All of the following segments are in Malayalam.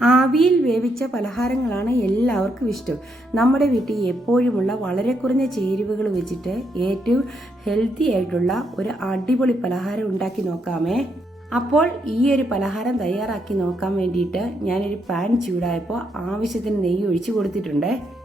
ആവിയിൽ വേവിച്ച പലഹാരങ്ങളാണ് എല്ലാവർക്കും ഇഷ്ടം. നമ്മുടെ വീട്ടിൽ എപ്പോഴുമുള്ള വളരെ കുറഞ്ഞ ചേരുവകൾ വെച്ചിട്ട് ഏറ്റവും ഹെൽത്തി ആയിട്ടുള്ള ഒരു അടിപൊളി പലഹാരം ഉണ്ടാക്കി നോക്കാമേ. അപ്പോൾ ഈ ഒരു പലഹാരം തയ്യാറാക്കി നോക്കാൻ വേണ്ടിയിട്ട് ഞാനൊരു പാൻ ചൂടായപ്പോൾ ആവശ്യത്തിന് നെയ്യ് ഒഴിച്ചു കൊടുത്തിട്ടുണ്ട്.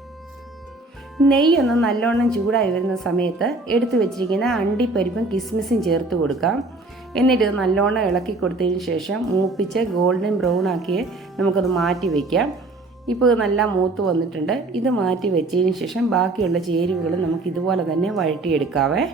നെയ്യൊന്ന് നല്ലോണം ചൂടായി വരുന്ന സമയത്ത് എടുത്തു വെച്ചിരിക്കുന്ന അണ്ടിപ്പരിപ്പും കിസ്മിസും ചേർത്ത് കൊടുക്കാം. എന്നിട്ട് ഇത് നല്ലോണം ഇളക്കി കൊടുത്തതിന് ശേഷം മൂപ്പിച്ച് ഗോൾഡൻ ബ്രൗൺ ആക്കി നമുക്കത് മാറ്റി വയ്ക്കാം ഇപ്പോൾ ഇത് നല്ല മൂത്ത് വന്നിട്ടുണ്ട്. ഇത് മാറ്റി വെച്ചതിന് ശേഷം ബാക്കിയുള്ള ചേരുവകൾ നമുക്ക് ഇതുപോലെ തന്നെ വഴറ്റിയെടുക്കാവേ.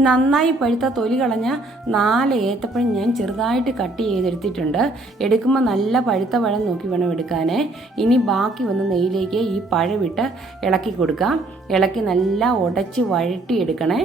നന്നായി പഴുത്ത തൊലി കളഞ്ഞ നാല് ഏത്തപ്പഴം ഞാൻ ചെറുതായിട്ട് കട്ട് ചെയ്തെടുത്തിട്ടുണ്ട്. എടുക്കുമ്പോൾ നല്ല പഴുത്ത പഴം നോക്കി വേണം എടുക്കാനേ. ഇനി ബാക്കി വന്ന നെയ്യിലേക്ക് ഈ പഴമിട്ട് ഇളക്കി കൊടുക്കാം. ഇളക്കി നല്ല ഉടച്ച് വഴറ്റിയെടുക്കണേ.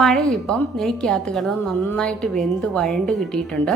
പഴം ഇപ്പം നെയ്ക്കകത്ത് കിടന്ന് നന്നായിട്ട് വെന്ത് വഴണ്ട് കിട്ടിയിട്ടുണ്ട്.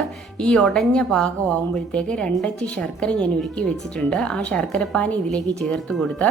ഈ ഉടഞ്ഞ പാകമാകുമ്പോഴത്തേക്ക് രണ്ടച്ചി ശർക്കര ഞാൻ ഉരുക്കി വെച്ചിട്ടുണ്ട്. ആ ശർക്കരപ്പാനി ഇതിലേക്ക് ചേർത്ത് കൊടുത്ത്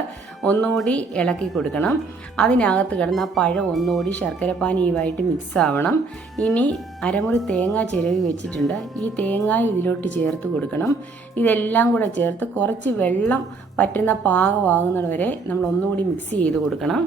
ഒന്നുകൂടി ഇളക്കി കൊടുക്കണം. അതിനകത്ത് കിടന്ന് ആ പഴം ഒന്നുകൂടി ശർക്കരപ്പാനിയുമായിട്ട് മിക്സ് ആവണം. ഇനി അരമുറി തേങ്ങ ചിരവി വെച്ചിട്ടുണ്ട്. ഈ തേങ്ങ ഇതിലോട്ട് ചേർത്ത് കൊടുക്കണം. ഇതെല്ലാം കൂടെ ചേർത്ത് കുറച്ച് വെള്ളം പറ്റുന്ന പാകമാകുന്നത് വരെ നമ്മൾ ഒന്നുകൂടി മിക്സ് ചെയ്ത് കൊടുക്കണം.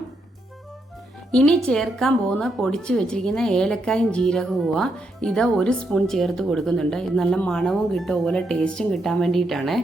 ഇനി ചേർക്കാൻ പോകുന്ന പൊടിച്ചു വെച്ചിരിക്കുന്ന ഏലക്കായും ജീരകവും ഇത് ഒരു സ്പൂൺ ചേർത്ത് കൊടുക്കുന്നുണ്ട്. ഇത് നല്ല മണവും കിട്ടും അതുപോലെ ടേസ്റ്റും കിട്ടാൻ വേണ്ടിയിട്ടാണ്.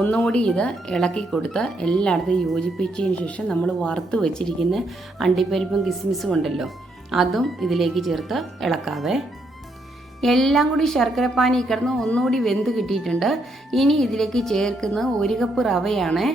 ഒന്നുകൂടി ഇത് ഇളക്കി കൊടുത്ത് എല്ലായിടത്തും യോജിപ്പിച്ചതിന് ശേഷം നമ്മൾ വറുത്ത് വെച്ചിരിക്കുന്ന അണ്ടിപ്പരിപ്പും കിസ്മിസും ഉണ്ടല്ലോ അതും ഇതിലേക്ക് ചേർത്ത് ഇളക്കാവേ. എല്ലാം കൂടി ശർക്കരപ്പാനി കിടന്ന് ഒന്നുകൂടി വെന്ത് കിട്ടിയിട്ടുണ്ട്. ഇനി ഇതിലേക്ക് ചേർക്കുന്ന ഒരു കപ്പ് റവയാണ്.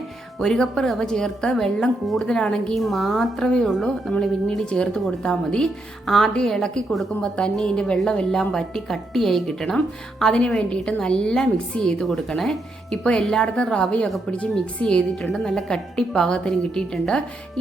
ഒരു കപ്പ് റവ ചേർത്ത് വെള്ളം കൂടുതലാണെങ്കിൽ മാത്രമേ ഉള്ളൂ. നമ്മൾ പിന്നീട് ചേർത്ത് കൊടുത്താൽ മതി. ആദ്യം ഇളക്കി കൊടുക്കുമ്പോൾ തന്നെ ഇതിന്റെ വെള്ളമെല്ലാം വറ്റി കട്ടിയായി കിട്ടണം. അതിന് വേണ്ടിയിട്ട് നല്ല മിക്സ് ചെയ്ത് കൊടുക്കണേ. ഇപ്പോൾ എല്ലായിടത്തും റവയൊക്കെ പിടിച്ച് മിക്സ് ചെയ്തിട്ടുണ്ട്. നല്ല കട്ടി പാകത്തിന് കിട്ടിയിട്ടുണ്ട്.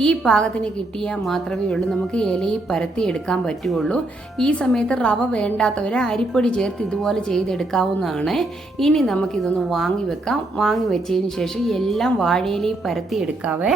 ഈ പാകത്തിന് കിട്ടിയാൽ മാത്രമേ ഉള്ളൂ. നമുക്ക് ഇലയിൽ പരത്തി എടുക്കാൻ പറ്റുള്ളൂ ഈ സമയത്ത് റവ വേണ്ടാത്തവരെ അരിപ്പൊടി ചേർത്ത് ഇതുപോലെ ചെയ്തെടുക്കാവുന്നതാണ്. ഇനി നമുക്കിതൊന്ന് വാങ്ങി വെക്കാം. വാങ്ങി വെച്ചതിന് ശേഷം എല്ലാം വാഴയിലയിൽ പരത്തിയെടുക്കാവേ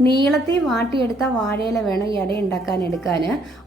നീളത്തിൽ വാട്ടിയെടുത്ത വാഴയില വേണം ഇട ഉണ്ടാക്കാൻ എടുക്കാൻ.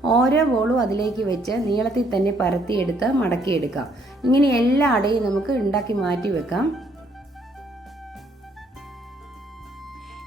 ഓരോ ബോളും അതിലേക്ക് വെച്ച് നീളത്തിൽ തന്നെ പരത്തിയെടുത്ത് മടക്കിയെടുക്കാം. ഇങ്ങനെ എല്ലാ അടയും നമുക്ക് ഉണ്ടാക്കി മാറ്റി വെക്കാം.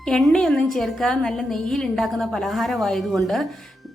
എണ്ണയൊന്നും ചേർക്കാതെ നല്ല നെയ്യിൽ ഉണ്ടാക്കുന്ന പലഹാരമായതുകൊണ്ട്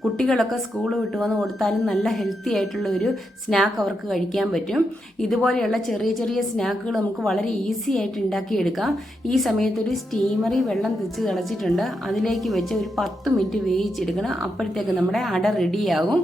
കുട്ടികളൊക്കെ സ്കൂൾ വിട്ട് വന്ന് കൊടുത്താലും നല്ല ഹെൽത്തി ആയിട്ടുള്ള ഒരു സ്നാക്ക് അവർക്ക് കഴിക്കാൻ പറ്റും. ഇതുപോലെയുള്ള ചെറിയ ചെറിയ സ്നാക്കുകൾ നമുക്ക് വളരെ ഈസി ആയിട്ട് ഉണ്ടാക്കിയെടുക്കാം. ഈ സമയത്ത് ഒരു സ്റ്റീമറിൽ വെള്ളം തിച്ച് തിളച്ചിട്ടുണ്ട്. അതിലേക്ക് വെച്ച് ഒരു പത്ത് മിനിറ്റ് വേവിച്ചെടുക്കണം. അപ്പോഴത്തേക്ക് നമ്മുടെ അട റെഡിയാകും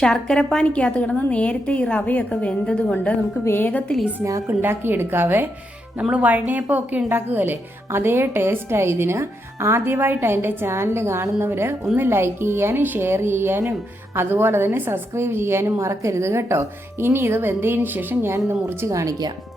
ശർക്കരപ്പാനിക്കകത്ത് കിടന്ന് നേരത്തെ ഈ റവയൊക്കെ വെന്തത് കൊണ്ട് നമുക്ക് വേഗത്തിൽ ഈ സ്നാക്ക് ഉണ്ടാക്കിയെടുക്കാവേ. നമ്മൾ വഴനയപ്പം ഒക്കെ ഉണ്ടാക്കുകയല്ലേ? അതേ ടേസ്റ്റായി ഇതിന്. ആദ്യമായിട്ട് എന്റെ ചാനൽ കാണുന്നവർ ഒന്ന് ലൈക്ക് ചെയ്യാനും ഷെയർ ചെയ്യാനും അതുപോലെ തന്നെ സബ്സ്ക്രൈബ് ചെയ്യാനും മറക്കരുത് കേട്ടോ. ഇനി ഇത് വെന്തതിന് ശേഷം ഞാനിന്ന് മുറിച്ച് കാണിക്കാം.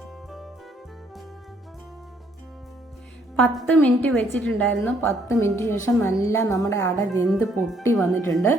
പത്ത് മിനിറ്റ് വെച്ചിട്ടുണ്ടായിരുന്നു. പത്ത് മിനിറ്റ് ശേഷം നല്ല നമ്മുടെ അട വെന്ത് പൊട്ടി വന്നിട്ടുണ്ട്.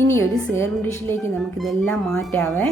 ഇനി ഒരു സേർവ് ഡിഷിലേക്ക് നമുക്കിതെല്ലാം മാറ്റാവേ.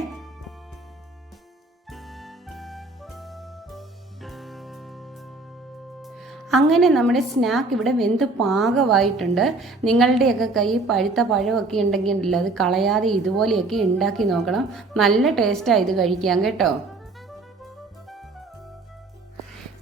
അങ്ങനെ നമ്മുടെ സ്നാക്ക് ഇവിടെ വെന്ത് പാകമായിട്ടുണ്ട്. നിങ്ങളുടെയൊക്കെ കൈ പഴുത്ത പഴമൊക്കെ ഉണ്ടെങ്കിൽ ഉണ്ടല്ലോ അത് കളയാതെ ഇതുപോലെയൊക്കെ ഉണ്ടാക്കി നോക്കണം. നല്ല ടേസ്റ്റാണ് ഇത് കഴിക്കാൻ കേട്ടോ.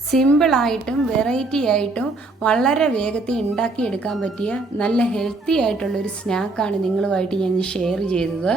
സിമ്പിളായിട്ടും വെറൈറ്റി ആയിട്ടും വളരെ വേഗത്തിൽ ഉണ്ടാക്കിയെടുക്കാൻ പറ്റിയ നല്ല ഹെൽത്തി ആയിട്ടുള്ളൊരു സ്നാക്കാണ് നിങ്ങളുമായിട്ട് ഞാൻ ഷെയർ ചെയ്തത്.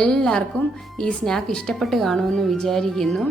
എല്ലാവർക്കും ഈ സ്നാക്ക് ഇഷ്ടപ്പെട്ട് കാണുമെന്ന് വിചാരിക്കുന്നു.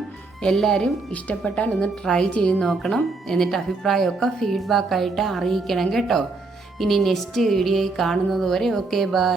എല്ലാവരും ഇഷ്ടപ്പെട്ടാൽ ഒന്ന് ട്രൈ ചെയ്ത് നോക്കണം. എന്നിട്ട് അഭിപ്രായമൊക്കെ ഫീഡ്ബാക്കായിട്ട് അറിയിക്കണം കേട്ടോ. ഇനി നെക്സ്റ്റ് വീഡിയോയിൽ കാണുന്നത് വരെ ഓക്കെ ബൈ